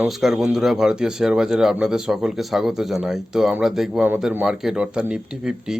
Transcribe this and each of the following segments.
নমস্কার বন্ধুরা, ভারতীয় শেয়ার বাজারে আপনাদের সকলকে স্বাগত জানাই। তো আমরা দেখব আমাদের মার্কেট, অর্থাৎ নিফটি ফিফটি,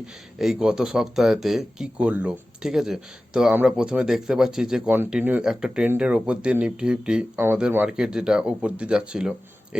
এই গত সপ্তাহেতে কি করল, ঠিক আছে? তো আমরা প্রথমে দেখতে পাচ্ছি যে কন্টিনিউ একটা ট্রেন্ডের ওপর দিয়ে নিফটি ফিফটি আমাদের মার্কেট যেটা ওপর দিয়ে যাচ্ছিল,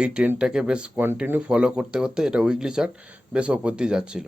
এই ট্রেন্ডটাকে বেশ কন্টিনিউ ফলো করতে করতে এটা উইকলি চার্ট বেশ ওপর দিয়ে যাচ্ছিল।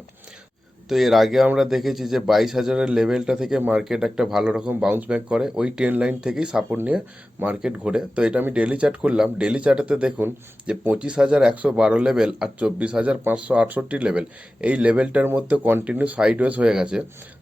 তো এর আগে আমরা দেখেছি যে বাইশ হাজারের লেভেলটা থেকে মার্কেট একটা ভালো রকম বাউন্স ব্যাক করে, ওই ট্রেন লাইন থেকেই সাপোর্ট নিয়ে মার্কেট ঘোরে। তো এটা আমি ডেলি চার্ট করলাম। ডেলি চার্টেতে দেখুন যে পঁচিশ হাজার একশো বারো লেভেল আর চব্বিশ হাজার পাঁচশো আটষট্টি লেভেল এই লেভেলটার মধ্যে কন্টিনিউ সাইডওয়েজ হয়ে গেছে।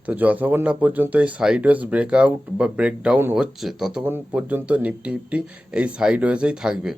তো যতক্ষণ না পর্যন্ত এই সাইডওয়েজ ব্রেকআউট বা ব্রেকডাউন হচ্ছে, ততক্ষণ পর্যন্ত নিফটি ফিফটি এই সাইডওয়েজেই থাকবে।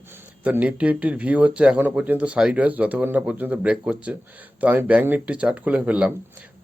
তো নিফটি ফিফটির ভিউ হচ্ছে এখনও পর্যন্ত সাইড সাইডওয়েজ যতক্ষণ না পর্যন্ত ব্রেক করছে। তো আমি ব্যাঙ্ক নিফটি চার্ট খুলে ফেললাম।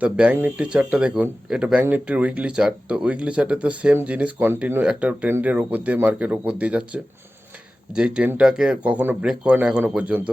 তো ব্যাঙ্ক নিফটির চার্টটা দেখুন, এটা ব্যাঙ্ক নিফটির উইকলি চার্ট তো উইকলি চার্টে তো সেম জিনিস কন্টিনিউ একটা ট্রেন্ডের ওপর দিয়ে মার্কেট ওপর দিয়ে যাচ্ছে। যেই ট্রেন্ডটাকে কখনো ব্রেক করে না এখনও পর্যন্ত।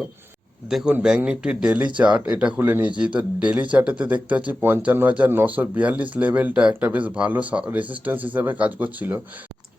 দেখুন ব্যাঙ্ক নিফটির ডেলি চার্ট এটা খুলে নিয়েছি। তো ডেলি চার্টেতে দেখতে পাচ্ছি পঞ্চান্ন হাজার নশো বিয়াল্লিশ লেভেলটা একটা বেশ ভালো রেসিস্ট্যান্স হিসাবে কাজ করছিল।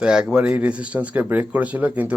তো একবার এই রেসিস্ট্যান্সকে ব্রেক করেছিল, কিন্তু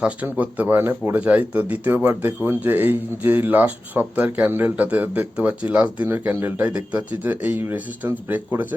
সাস্টেন করতে পারে না পড়ে যায়। তো দ্বিতীয়বার দেখুন যে এই যে লাস্ট সপ্তাহের ক্যান্ডেলটাতে দেখতে পাচ্ছি লাস্ট দিনের ক্যান্ডেলটাই দেখতে পাচ্ছি যে এই রেসিস্ট্যান্স ব্রেক করেছে।